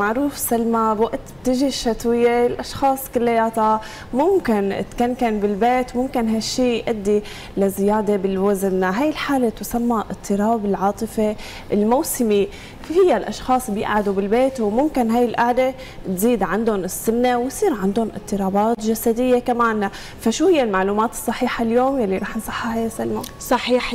معروف سلمى بوقت بتجي الشتوية الأشخاص كلياتها ممكن تكنكن بالبيت ممكن هالشيء يؤدي لزيادة بالوزن. هاي الحالة تسمى اضطراب العاطفة الموسمي. فيها الأشخاص بيقعدوا بالبيت وممكن هاي القعدة تزيد عندهم السمنة ويصير عندهم اضطرابات جسدية كمان. فشو هي المعلومات الصحيحة اليوم يلي رح نصحها يا سلمى؟ صحيح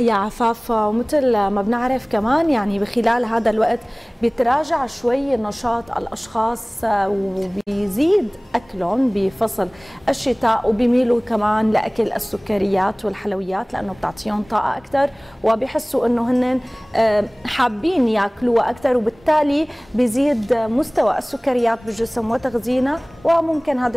يا عفاف ومثل ما بنعرف كمان يعني بخلال هذا الوقت بيتراجع شوي نشاط الأشخاص وبيزيد أكلهم بفصل الشتاء وبيميلوا كمان لأكل السكريات والحلويات لأنه بتعطيهم طاقة أكثر وبيحسوا إنه هن آه، حابين ياكلوها أكثر أكثر وبالتالي بيزيد مستوى السكريات بالجسم وتخزينه وممكن هذا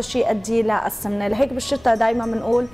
الشيء يؤدي للسمنه لهيك بالشتاء دائما بنقول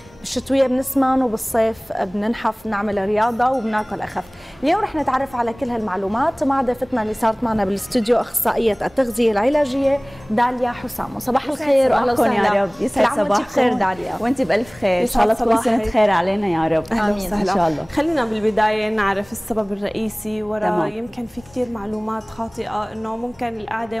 بالشتويه بنسمن وبالصيف بننحف نعمل رياضة وبناكل أخف. اليوم رح نتعرف على كل هالمعلومات مع ضيفتنا اللي صارت معنا بالاستوديو أخصائية التغذية العلاجية داليا حسام صباح الخير واهلا وسهلا. يا رب. يسعد صباحكم. بخير داليا؟ وأنت بألف خير. إن شاء الله تكون سنة خير علينا يا رب. آمين. إن شاء الله. خلينا بالبداية نعرف السبب الرئيسي. وراء يمكن في كثير معلومات خاطئة إنه ممكن القعدة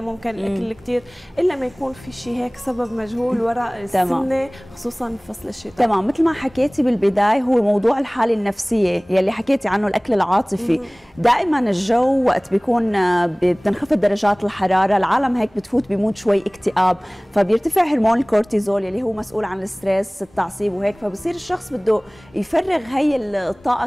ممكن الأكل كثير إلا ما يكون في شيء هيك سبب مجهول وراء السمنه خصوصا فصل الشتاء. تمام. مثل ما حكيتي بالبداية هو موضوع الحالة النفسية يلي حكيتي عنه الأكل العاطفي. دائما الجو وقت بيكون آه، بتنخفض درجات الحرارة العالم هيك بتفوت بيموت شوي اكتئاب. فبيرتفع هرمون الكورتيزول يلي هو مسؤول عن ال stress التعصيب وهيك. فبصير الشخص بده يفرغ هي الطاقة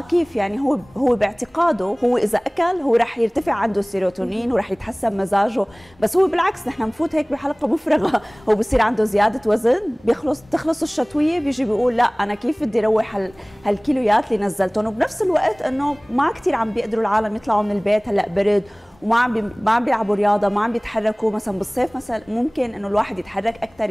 كيف؟ يعني هو هو باعتقاده هو إذا أكل هو رح يرتفع عنده السيروتونين ورح يتحسن مزاجه. بس هو بالعكس نحن بنفوت هيك بحلقة مفرغة. هو بصير عنده زيادة وزن بيخلص تخلص الشتوية بيجي بيقول لا أنا كيف بدي أروح هالكيلويات اللي نزلتهم؟ وبنفس الوقت إنه ما كثير عم بيقدروا العالم يطلعوا من البيت. هلأ برد وما عم ما عم بيلعبوا رياضة ما عم بيتحركوا. مثلا بالصيف مثلا ممكن إنه الواحد يتحرك أكثر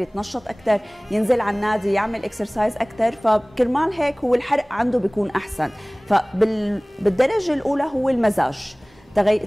يتنشط أكثر ينزل على النادي يعمل اكسرسايز أكثر فكرمال هيك هو الحرق عنده بيكون أحسن. فبالدرجه الأولى هو المزاج.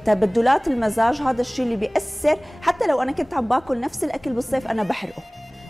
تبدلات المزاج هذا الشيء اللي بيأثر. حتى لو أنا كنت عم باكل نفس الأكل بالصيف أنا بحرقه.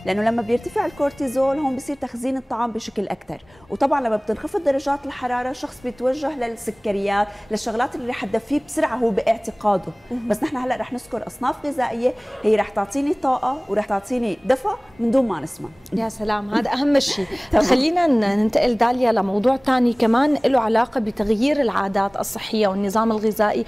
لأنه لما بيرتفع الكورتيزول هون بصير تخزين الطعام بشكل أكثر وطبعا لما بتنخفض درجات الحرارة الشخص بيتوجه للسكريات للشغلات اللي رح تدفيه بسرعة هو باعتقاده. بس نحن هلأ رح نذكر أصناف غذائية هي رح تعطيني طاقة ورح تعطيني دفى من دون ما نسمع. يا سلام هذا أهم شيء. خلينا ننتقل داليا لموضوع ثاني كمان له علاقة بتغيير العادات الصحية والنظام الغذائي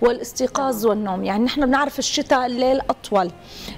والاستيقاظ والنوم. يعني نحن بنعرف الشتاء الليل أطول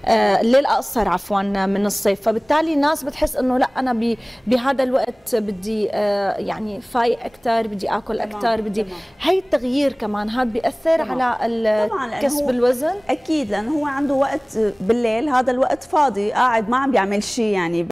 آه الليل أقصر عفوا من الصيف. الصيف فبالتالي الناس بتحس إنه لا أنا بهذا الوقت بدي آه، يعني فايق أكثر بدي آكل أكثر بدي هي التغيير كمان هذا بيأثر تمام. على كسب الوزن؟ أكيد لأنه هو عنده وقت بالليل هذا الوقت فاضي قاعد ما عم بيعمل شيء يعني.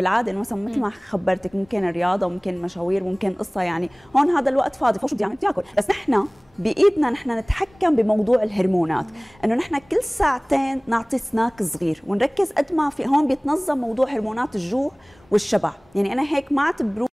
بالعادة إنه مثلا مثل ما خبرتك ممكن رياضة ممكن مشاوير ممكن قصة يعني هون هذا الوقت فاضي فشو بدي أعمل بدي آكل. بس نحن بإيدنا نحن نتحكم بموضوع الهرمونات إنه نحن كل ساعتين نعطي سناك صغير ونركز قد ما في هون بيتنظم موضوع هرمونات الجوع والشبع. يعني أنا هيك ما بروح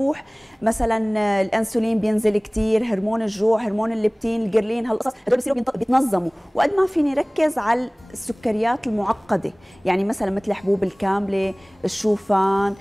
بروح مثلا الأنسولين بينزل كثير هرمون الجوع هرمون الليبتين الجرلين هالقصص هدول بيصيروا بيتنظموا. وقد ما فيني ركز على السكريات المعقدة. يعني مثلا مثل الحبوب الكاملة الشوفان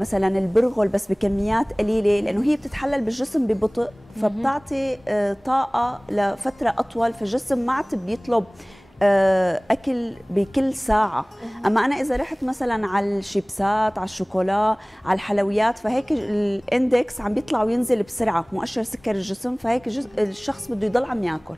مثلا البرغل بس بكميات قليلة لأنه هي بتتحلل بالجسم ببطء فبتعطي آه، طاقة لفترة أطول فالجسم ما عاد بيطلب آه، أكل بكل ساعة. أما أنا إذا رحت مثلا على الشيبسات على الشوكولا على الحلويات فهيك الإندكس عم بيطلع وينزل بسرعة مؤشر سكر الجسم فهيك الشخص بده يضل عم ياكل.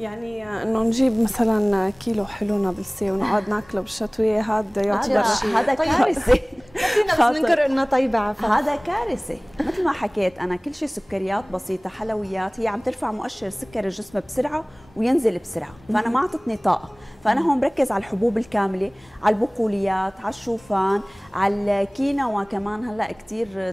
يعني انه نجيب مثلا كيلو حلو نابلسي ونقعد ناكله بالشتوية هذا يعتبر هذا كارثة. فينا بس ننكر إنه طيبة عفوا هذا كارثة. مثل ما حكيت أنا كل شيء سكريات بسيطة حلويات هي عم ترفع مؤشر سكر الجسم بسرعة وينزل بسرعة. فأنا ما أعطتني طاقة. فأنا هون بركز على الحبوب الكاملة على البقوليات على الشوفان على الكينوا كمان هلأ كثير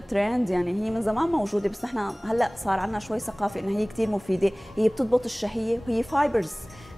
ترند يعني هي من زمان موجودة بس نحن هلأ صار عندنا شوي ثقافة إنها هي كثير مفيدة هي بتضبط الشهية وهي fibers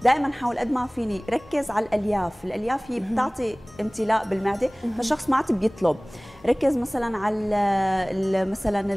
دائما حاول قد ما فيني ركز على الألياف. الألياف هي بتعطي امتلاء بالمعده فالشخص ما عاد بيطلب. ركز مثلا على مثلا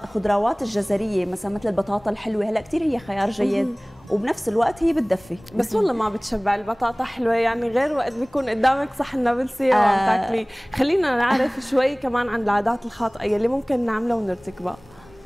الخضروات الجزرية مثلا مثل البطاطا الحلوة. هلأ كثير هي خيار جيد وبنفس الوقت هي بتدفي. بس والله ما بتشبع البطاطا حلوة يعني غير وقت بيكون قدامك صحن نابلسي وعم آه. تاكلي. خلينا نعرف شوي كمان عن العادات الخاطئة اللي ممكن نعملها ونرتكبها.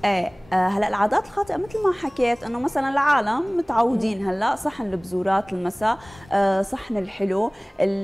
إيه آه، هلا العادات الخاطئة مثل ما حكيت إنه مثلا العالم متعودين هلا صحن البزورات المساء آه، صحن الحلو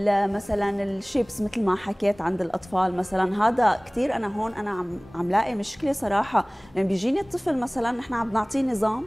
مثلا الشيبس مثل ما حكيت عند الأطفال مثلا. هذا كثير أنا هون أنا عم عم لاقي مشكلة صراحة. لما بيجيني الطفل مثلا نحن عم نعطيه نظام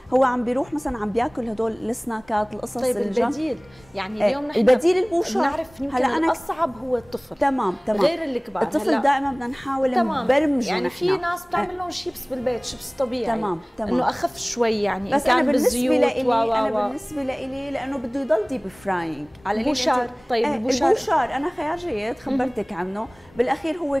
هو عم بيروح مثلا عم بياكل هدول السناكات القصص طيب البديل. يعني إيه، اليوم نحن البديل البوشر بنعرف يمكن هلأ الأصعب هو الطفل. تمام تمام. غير الكبار. الطفل دائما بدنا نحاول نبرمجه يعني في ناس بتعمل لهم شيبس بالبيت شيبس طبيعي. تمام تمام. إنه أخف شوي يعني بس أنا بالنسبة لإلي أنا بالنسبة لإلي لأنه بده يضل deep frying على البوشار طيب البوشار البوشار أنا خيار جيد خبرتك عنه. بالأخير هو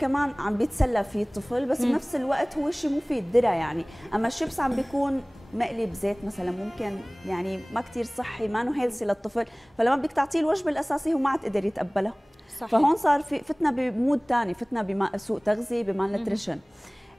كمان عم بيتسلى فيه الطفل بس بنفس الوقت هو شيء مفيد درع يعني. أما الشيبس عم بيكون مقلي بزيت مثلا ممكن يعني ما كثير صحي ما إنه healthy للطفل فلما بدك تعطيه الوجبة الأساسية هو ما عاد قدر يتقبلها. صحيح. فهون صار في فتنا ب mood ثاني فتنا بسوء تغذية ب malnutrition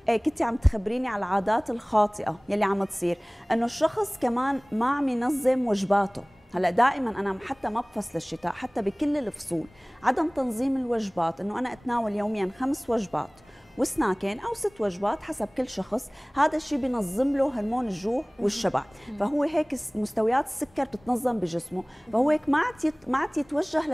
إيه كنت عم تخبريني على العادات الخاطئة يلي عم تصير. إنه الشخص كمان ما عم ينظم وجباته. هلأ دائما أنا حتى ما بفصل الشتاء حتى بكل الفصول عدم تنظيم الوجبات إنه أنا أتناول يوميا خمس وجبات وسناكين أو ست وجبات حسب كل شخص. هذا الشيء بينظم له هرمون الجوع والشبع. فهو هيك مستويات السكر بتتنظم بجسمه. فهو هيك ما عاد ما عاد يتوجه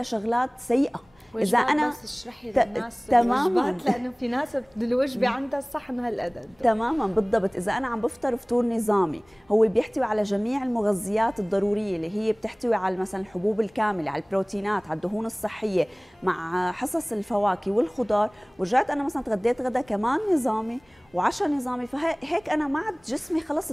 لشغلات سيئة. إذا أنا بس اشرحي للناس تماما. لأنه في ناس الوجبه عندها الصحن هالقد تماما بالضبط. إذا أنا عم بفطر فطور نظامي هو بيحتوي على جميع المغذيات الضرورية اللي هي بتحتوي على مثلا الحبوب الكاملة على البروتينات على الدهون الصحية مع حصص الفواكه والخضار. ورجعت أنا مثلا تغديت غدا كمان نظامي وعشاء نظامي فهيك أنا ما عاد جسمي خلص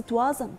توازن.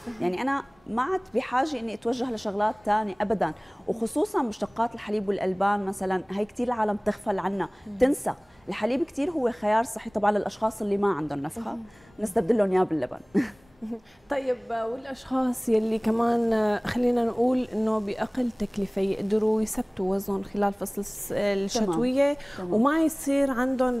يعني أنا ما عاد بحاجة إني أتوجه لشغلات ثانية ابدا. وخصوصا مشتقات الحليب والألبان مثلا هي كثير العالم تغفل عنها تنسى. الحليب كثير هو خيار صحي طبعا للأشخاص اللي ما عندهم نفخة. نستبدلهم اياه باللبن. طيب والأشخاص يلي كمان خلينا نقول إنه بأقل تكلفة يقدروا يثبتوا وزنهم خلال فصل الشتوية تمام. وما يصير عندهم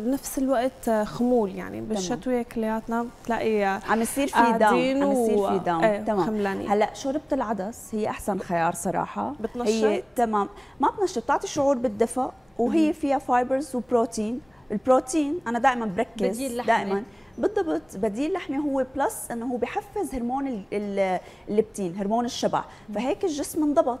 بنفس الوقت خمول. يعني بالشتوية كلياتنا بتلاقي عم يصير في down عم يصير في down إيه تمام. خملانين. هلأ شوربة العدس هي أحسن خيار صراحة. بتنشط؟ هي تمام. ما بتنشط بتعطي شعور بالدفء وهي فيها fibers وبروتين البروتين أنا دائما بركز دائما. بالضبط بديل لحمة هو plus إنه هو بحفز هرمون الليبتين هرمون الشبع. فهيك الجسم انضبط.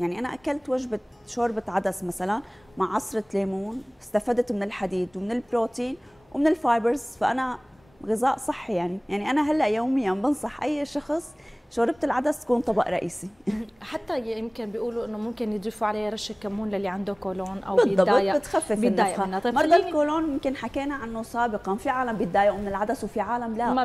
يعني أنا أكلت وجبة شوربة عدس مثلا مع عصرة ليمون استفدت من الحديد ومن البروتين ومن ال fibers فأنا غذاء صحي يعني. يعني أنا هلأ يوميا بنصح أي شخص شوربه العدس تكون طبق رئيسي. حتى يمكن بيقولوا إنه ممكن يضيفوا عليه رشة كمون للي عنده كولون أو بيتضايق بتخفف بيتضايق منها طيب مرضى الكولون يمكن حكينا عنه سابقا في عالم بيتضايقوا من العدس وفي عالم لا. ما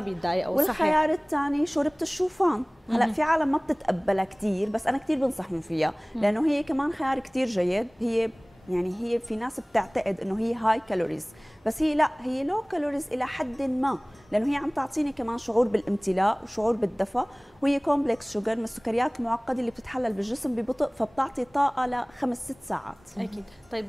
بيتضايقوا والخيار الثاني شوربه الشوفان. هلا في عالم ما بتتقبلها كثير بس أنا كثير بنصحهم فيها لأنه هي كمان خيار كثير جيد. هي يعني هي في ناس بتعتقد إنه هي high calories بس هي لا هي low calories إلى حد ما. لأنه هي عم تعطيني كمان شعور بالامتلاء وشعور بالدفى وهي complex sugar من السكريات المعقدة اللي بتتحلل بالجسم ببطء فبتعطي طاقة لخمس ست ساعات. أكيد. طيب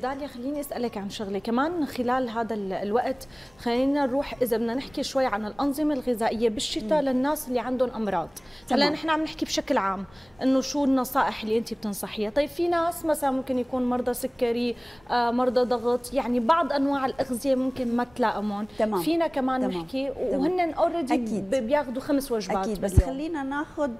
داليا خليني أسألك عن شغلة. كمان خلال هذا الوقت خلينا نروح إذا بدنا نحكي شوي عن الأنظمة الغذائية بالشتاء للناس اللي عندهم أمراض. هلأ نحن عم نحكي بشكل عام إنه شو النصائح اللي أنت بتنصحيها؟ طيب في ناس مثلا ممكن يكون مرضى سكري آه مرضى ضغط يعني بعض أنواع الأغذية ممكن ما تلائمهم تمام. فينا كمان تمام. نحكي وهن already بياخذوا خمس وجبات أكيد بس باليوم. خلينا ناخذ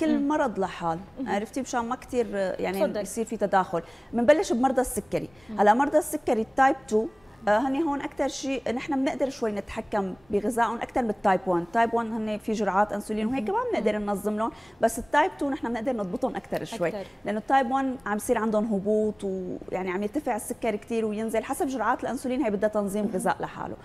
كل مم. مرض لحال. عرفتي؟ مشان ما كثير يعني. يصير في تداخل. بنبلش بمرضى السكري. هلا مرضى السكري ال type 2 آه، هني هون أكثر شيء نحن بنقدر شوي نتحكم بغذائهم أكثر من ال type 1 type 1 هن في جرعات انسولين وهيك كمان بنقدر ننظم لهم بس ال type 2 نحن بنقدر نضبطهم أكثر شوي. أكتر. لأنه ال type 1 عم يصير عندهم هبوط ويعني عم يرتفع السكر كثير وينزل حسب جرعات الانسولين هي بدها تنظيم غذاء لحاله.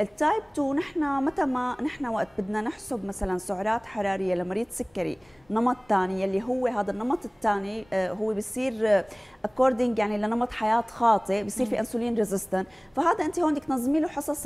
ال type 2 نحن متى ما نحن وقت بدنا نحسب مثلا سعرات حرارية لمريض سكري نمط ثاني يلي هو هذا النمط الثاني آه، هو بصير according يعني لنمط حياة خاطئ بصير في insulin resistant فهذا أنت هون بدك تنظمي له حصص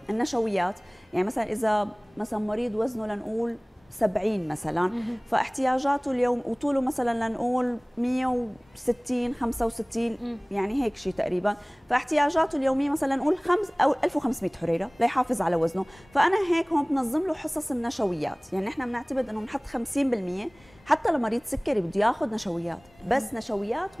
النشويات. يعني مثلا إذا مثلا مريض وزنه لنقول 70 مثلا فاحتياجاته اليوم وطوله مثلا لنقول 160 65 يعني هيك شيء تقريبا. فاحتياجاته اليومية مثلا نقول خمس أو 1500 حريرة ليحافظ على وزنه. فأنا هيك هون بنظم له حصص النشويات. يعني نحن بنعتمد إنه بنحط 50% حتى لمريض سكري بده ياخذ نشويات. بس نشويات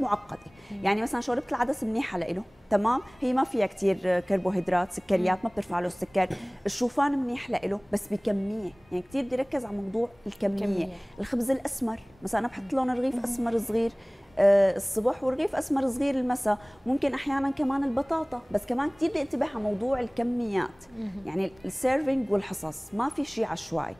معقدة. يعني مثلا شوربه العدس منيحه له تمام؟ هي ما فيها كثير كربوهيدرات سكريات ما بترفع له السكر. الشوفان منيح له بس بكمية. يعني كثير بدي ركز على موضوع الكمية. كمية. الخبز الأسمر. مثلا أنا بحط لهم رغيف أسمر صغير. الصبح ورغيف أسمر صغير المساء ممكن أحيانا كمان البطاطا بس كمان كثير بدي انتبه على موضوع الكميات. يعني ال serving والحصص ما في شيء عشوائي.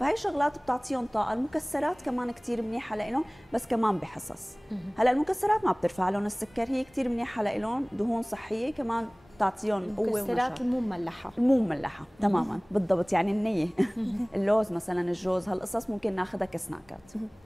فهي شغلات بتعطيهم طاقة المكسرات كمان كثير منيحة لهم بس كمان بحصص. هلأ المكسرات ما بترفع لهم السكر هي كثير منيحة لهم دهون صحية كمان تعطيهم قوه المكسرات المو مملحه المو مملحه تماما بالضبط. يعني النية. اللوز مثلا الجوز هالقصص ممكن ناخذها كسناكات.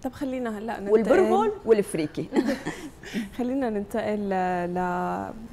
طب خلينا هلا ننتقل. والبرغل والفريكي. خلينا ننتقل ل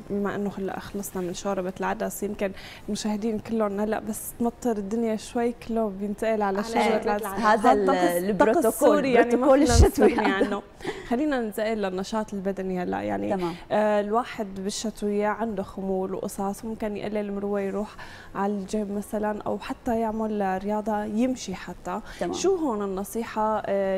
بما إنه هلا خلصنا من شوربة العدس يمكن المشاهدين كلهم هلا بس تمطر الدنيا شوي كله بينتقل على شوربة العدس. هذا البروتوكول يعني البروتوكول الشتوي. عنه. خلينا ننتقل للنشاط البدني هلا. يعني تمام. آه الواحد بالشتوية عنده خمول وقصص ممكن يقلل المروة يروح على الجيم مثلا أو حتى يعمل رياضة يمشي حتى. تمام. شو هون النصيحة آه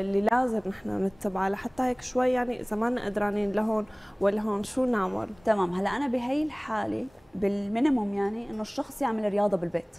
اللي لازم نحن نتبعها لحتى هيك شوي يعني إذا ما قدرانين لهون ولا هون شو نعمل؟ تمام. هلا أنا بهي الحالة بال minimum يعني إنه الشخص يعمل رياضة بالبيت.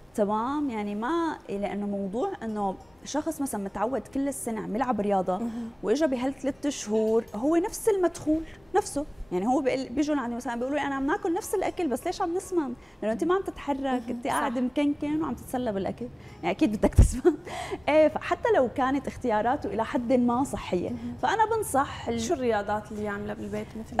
تمام؟ يعني ما لأنه موضوع إنه شخص مثلا متعود كل السنة عم يلعب رياضة وإجا بهالثلاث شهور هو نفس المدخول نفسه. يعني هو بيجوا لعندي مثلا بيقولوا لي أنا عم ناكل نفس الأكل بس ليش عم نسمن؟ لأنه أنت ما عم تتحرك أنت قاعد مكنكن وعم تتسلى بالأكل. يعني أكيد بدك تسمن إيه فحتى لو كانت اختياراته إلى حد ما صحية. فأنا بنصح شو الرياضات اللي يعملها بالبيت مثل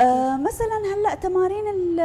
آه مثلا هلأ تمارين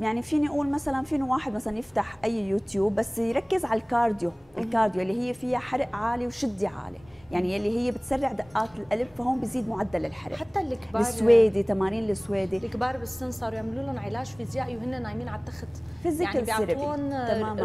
يعني فيني أقول مثلا فيني واحد مثلا يفتح أي يوتيوب بس يركز على ال cardio ال cardio اللي هي فيها حرق عالي وشده عالي. يعني يلي هي بتسرع دقات القلب فهون بزيد معدل الحرق. حتى الكبار السويدي تمارين السويدي. الكبار بالسن صاروا يعملوا لهم علاج فيزيائي وهن نايمين على التخت. physical يعني بيعطون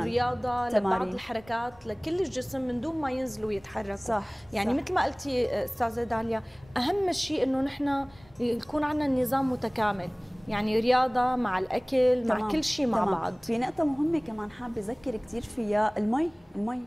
رياضة لبعض الحركات لكل الجسم من دون ما ينزلوا ويتحركوا صح يعني صح. مثل ما قلتي أستاذة داليا أهم شيء إنه نحن يكون عندنا النظام متكامل. يعني رياضة مع الأكل مع كل شيء مع تمام. بعض. في نقطة مهمة كمان حابة أذكر كثير فيها المي المي.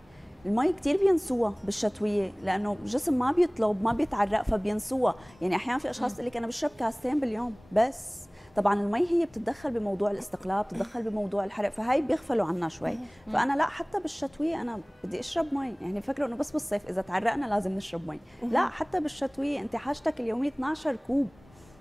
المي كثير بينسوها بالشتوية لأنه الجسم ما بيطلب ما بيتعرق فبينسوها. يعني أحيانا في أشخاص تقول لك أنا بشرب كاستين باليوم بس. طبعا المي هي بتتدخل بموضوع الاستقلاب بتتدخل بموضوع الحرق فهي بيغفلوا عنها شوي. فأنا لا حتى بالشتوية أنا بدي أشرب مي. يعني فكروا إنه بس بالصيف إذا تعرقنا لازم نشرب مي. لا حتى بالشتوية أنت حاجتك اليومية 12 كوب.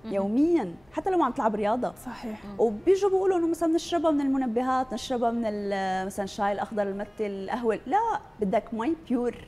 يوميا حتى لو ما عم تلعب رياضة. صحيح. وبيجوا بيقولوا إنه مثلا نشربها من المنبهات نشربها من مثلا الشاي الأخضر المتي القهوة. لا بدك مي pure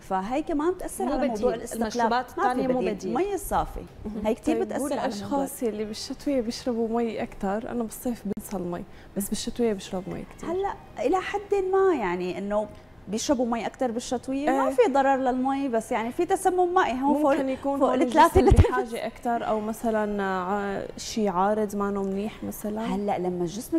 فهي كمان بتأثر على موضوع الاستقلاب. الثانية مو بديل. المي الصافي. هي كثير طيب بتأثر على الاشخاص اللي بالشتوية بيشربوا مي أكثر أنا بالصيف بنسى المي بس بالشتوية بشرب مي كثير هلأ إلى حد ما يعني إنه بيشربوا مي أكثر بالشتوية. ما إيه. في ضرر للمي بس يعني في تسمم مائي هو فوق ممكن يكون فوق الثلاثه بحاجة أكثر أو مثلا شيء عارض ما منيح مثلا. هلأ لما الجسم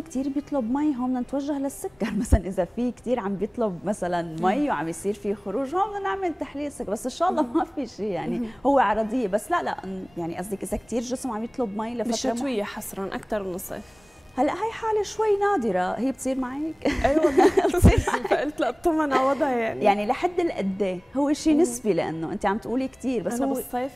كثير بيطلب مي هون بدنا نتوجه للسكر. مثلا إذا في كثير عم بيطلب مثلا مي وعم يصير في خروج هون بدنا نعمل تحليل سكر. بس إن شاء الله ما في شيء يعني هو عرضية. بس لا لا يعني قصدك إذا كثير جسم عم يطلب مي لفترة بالشتوية حصرا أكثر من الصيف. هلا هي حالة شوي نادرة. هي بتصير معك؟ أيوه فقلت لا اطمن على وضعي يعني. يعني لحد القد هو شيء نسبي لأنه أنت عم تقولي كثير بس أنا هو بالصيف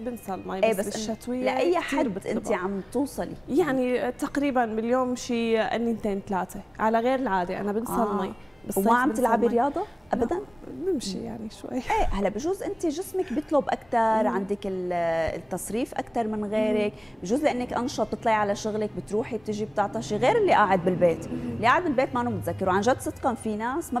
بنسى المي بس, بس بالشتوية لأي حد أنت عم توصلي. يعني تقريبا باليوم شيء انتين ثلاثة. على غير العادة أنا بنسى آه. المي وما عم تلعبي رياضة ابدا؟ بمشي يعني شوي. إيه هلا بجوز أنت جسمك بيطلب أكثر عندك التصريف أكثر من غيرك. بجوز لأنك أنشط بتطلعي على شغلك بتروحي بتجي بتعطشي غير اللي قاعد بالبيت. اللي قاعد بالبيت ما متذكر وعن جد صدقا في ناس ما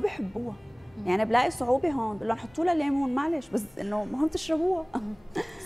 بيحبوها. يعني بلاقي صعوبة هون بقول لهم حطوا لها ليمون معلش بس إنه مهم تشربوها.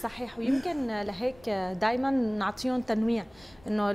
صحيح. ويمكن لهيك دائما نعطيهم تنويع إنه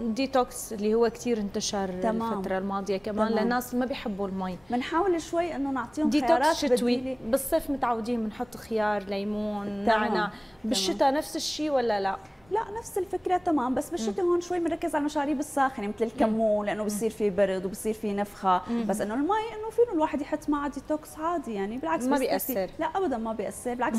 الديتوكس اللي هو كثير انتشر تمام. الفترة الماضية كمان تمام. للناس ما بيحبوا المي. بنحاول شوي إنه نعطيهم ديتوكس شتوي. بديلي. بالصيف متعودين بنحط خيار ليمون نعناع. بالشتاء نفس الشيء ولا لا؟ لا نفس الفكرة تمام. بس بالشتاء هون شوي بنركز على المشاريب الساخنة مثل الكمون لأنه بصير في برد وبصير في نفخة. بس إنه المي إنه فينا الواحد يحط معها ديتوكس عادي يعني بالعكس ما. بيأثر. لا ابدا ما بيأثر. بالعكس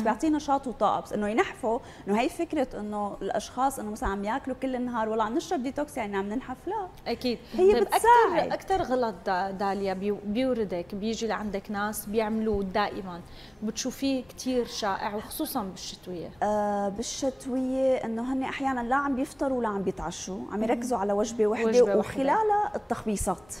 بيعطيه نشاط وطاقة. بس إنه ينحفوا إنه هي فكرة إنه الأشخاص إنه مثلا عم يأكلوا كل النهار ولا عم نشرب ديتوكس يعني عم ننحف. لا. أكيد. هي طيب بتساعد. أكثر أكثر غلط دا- داليا بيو- بيوردك بيجي لعندك ناس بيعملوه دائما بتشوفيه كثير شائع وخصوصا بالشتوية؟ آه بالشتوية إنه هن أحيانا لا عم بيفطروا ولا عم بيتعشوا عم يركزوا على وجبة وحده. وخلالها التخبيصات.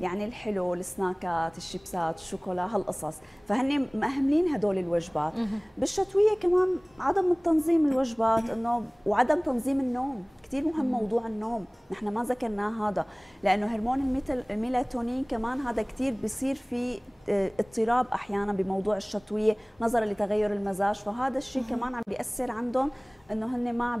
يعني الحلو السناكات الشيبسات الشوكولا هالقصص. فهن مأهملين هدول الوجبات. بالشتوية كمان عدم تنظيم الوجبات إنه وعدم تنظيم النوم. كثير مهم موضوع النوم. نحن ما ذكرناه هذا لأنه هرمون الميلاتونين كمان هذا كثير بيصير في اضطراب أحيانا بموضوع الشتوية نظرا لتغير المزاج. فهذا الشيء كمان عم بيأثر عندهم إنه هن ما عم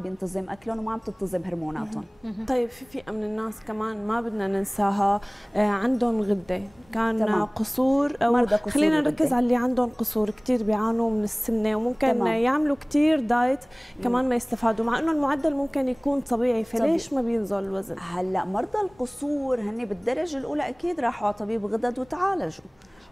بينتظم أكلهم وما عم تنتظم هرموناتهم. طيب في فئة من الناس كمان ما بدنا ننساها. آه، عندهم غدة. كان تمام. قصور أو مرضى قصور خلينا. نركز على اللي عندهم قصور. كثير بيعانوا من السمنة وممكن تمام. يعملوا كثير دايت كمان ما يستفادوا مع إنه المعدل ممكن يكون طبيعي. فليش ما بينزل الوزن؟ هلأ مرضى القصور هن بالدرجة الأولى أكيد راحوا على طبيب غدد وتعالجوا.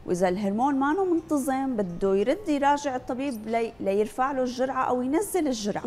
وإذا الهرمون ما منتظم بده يرد يراجع الطبيب لي ليرفع له الجرعة أو ينزل الجرعة.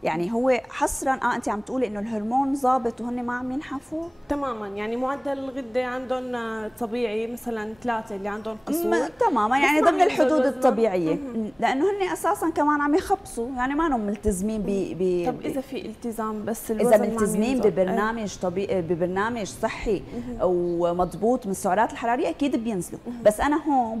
يعني هو حصرا آه انت عم تقولي إنه الهرمون ظابط وهن ما عم ينحفوا؟ تماما. يعني معدل الغدة عندهم آه، طبيعي مثلا ثلاثة اللي عندهم قصور. تماما. يعني ضمن الحدود. الطبيعية. لأنه هن أساسا كمان عم يخبصوا. يعني ما هم ملتزمين ب ب طب إذا في التزام بس الوزن اذا ملتزمين. ببرنامج طبيعي ببرنامج صحي ومضبوط من السعرات الحرارية أكيد بينزلوا. بس أنا هون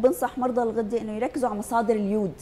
بنصح مرضى الغده إنه يركزوا على مصادر اليود.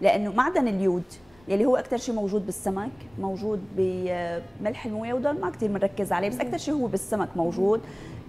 لأنه معدن اليود يلي هو أكثر شيء موجود بالسمك موجود بملح الموية ودول ما كثير بنركز عليه بس أكثر شيء هو بالسمك موجود.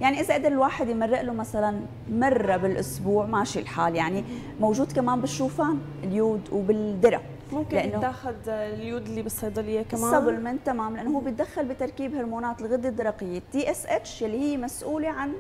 يعني إذا قدر الواحد يمرق له مثلا مرة بالأسبوع ماشي الحال. يعني موجود كمان بالشوفان اليود وبالدرة. ممكن يتاخذ اليود اللي بالصيدلية كمان. ال supplement تمام لأنه هو بيتدخل بتركيب هرمونات الغده الدرقية. TSH اللي هي مسؤولة عن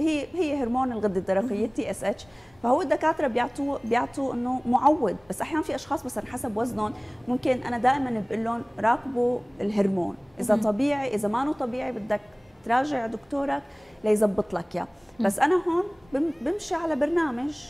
هي هي هرمون الغدة الدرقية TSH فهو الدكاترة بيعطوا بيعطوا إنه معود بس أحيانا في أشخاص مثلا حسب وزنهم. ممكن أنا دائما بقول لهم راقبوا الهرمون. إذا طبيعي إذا ما طبيعي بدك تراجع دكتورك ليظبط لك إياه. بس أنا هون بم- بمشي على برنامج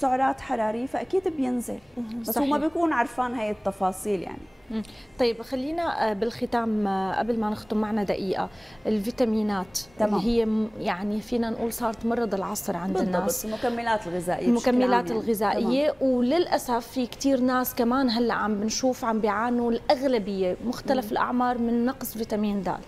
سعرات حرارية فأكيد بينزل. بس هو ما صحيح. بيكون عرفان هاي التفاصيل يعني. مم. طيب خلينا آه، بالختام آه، قبل ما نختم معنا دقيقة. الفيتامينات تمام. اللي هي يعني فينا نقول صارت مرض العصر عند بالضبط الناس المكملات الغذائيه المكملات يعني. الغذائية. وللأسف في كتير ناس كمان هلأ عم بنشوف عم بيعانوا الأغلبية مختلف الأعمار من نقص فيتامين د. تمام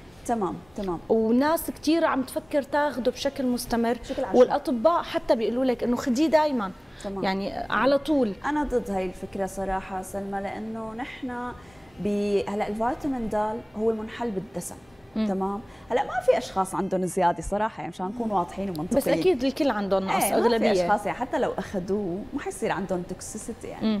تمام. تمام وناس كتير عم تفكر تاخده بشكل مستمر. بشكل عشوائي. والأطباء حتى بيقولوا لك إنه خديه دائما تمام. يعني على طول. أنا ضد هاي الفكرة صراحة سلمى لأنه نحن ب هلأ الفيتامين د هو المنحل بالدسم تمام؟ هلأ ما في أشخاص عندهم زيادة صراحة يعني مشان نكون واضحين ومنطقيين. بس أكيد الكل عندهم نقص إيه ما في أشخاص يعني حتى لو اخذوه ما حيصير عندهم توكسيسيتي يعني مم.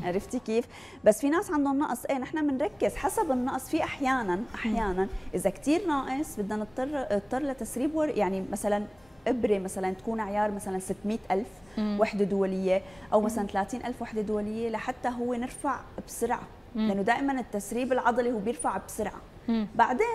عرفتي كيف؟ بس في ناس عندهم نقص. إيه نحن بنركز حسب النقص. في أحيانا أحيانا إذا كثير ناقص بدنا نضطر نضطر لتسريب ور يعني مثلا إبرة مثلا تكون عيار مثلا 600 ألف وحدة دولية أو مثلا 30 ألف وحدة دولية لحتى هو نرفع بسرعة. لأنه دائما التسريب العضلي هو بيرفع بسرعة. مم. بعدين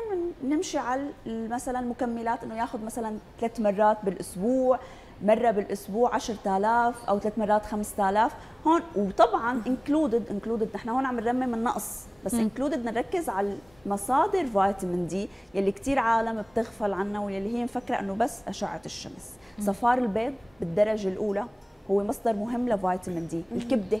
نمشي على مثلا المكملات إنه ياخذ مثلا ثلاث مرات بالأسبوع. مرة بالأسبوع 10000 أو ثلاث مرات 5000 هون وطبعا included included نحن هون عم نرمم النقص بس included نركز على مصادر فيتامين دي يلي كثير عالم بتغفل عنها واللي هي مفكرة إنه بس أشعة الشمس. صفار البيض بالدرجة الأولى هو مصدر مهم لفيتامين دي الكبدة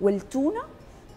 والتونة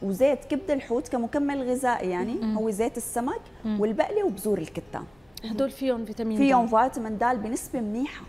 وزيت كبد الحوت كمكمل غذائي يعني هو زيت السمك والبقله وبذور الكتان. هدول فيهم فيتامين فيهم فيتامين د بنسبة منيحة.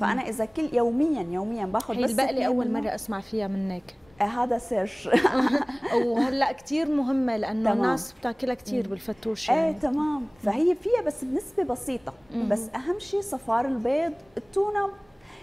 فأنا إذا كل يوميا يوميا باخذ بس أول منهم. مرة أسمع فيها منك. آه هذا سر. وهلا كتير مهمة لأنه تمام. الناس بتاكلها كتير بالفتوش إيه يعني. تمام. فهي فيها بس بنسبة بسيطة. بس أهم شيء صفار البيض التونة.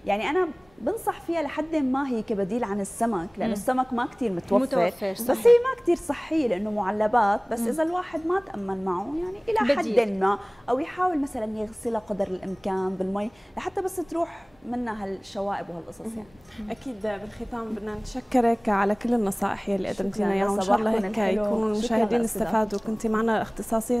يعني أنا بنصح فيها لحد ما هي كبديل عن السمك لأنه السمك ما كثير متوفر, متوفر، بس صحيح. هي ما كثير صحية لأنه معلبات بس إذا الواحد ما تامن معه يعني إلى بديل. حد ما أو يحاول مثلا يغسلها قدر الإمكان بالمي لحتى بس تروح منها هالشوائب وهالقصص يعني أكيد بالختام بدنا نشكرك على كل النصائح يلي قدمتينا شكراً، اياها وان شاء الله هيك. يكونوا المشاهدين. استفادوا كنتي معنا اختصاصيه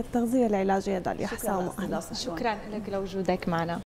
التغذية العلاجية داليا حسام. شكرا لك لوجودك معنا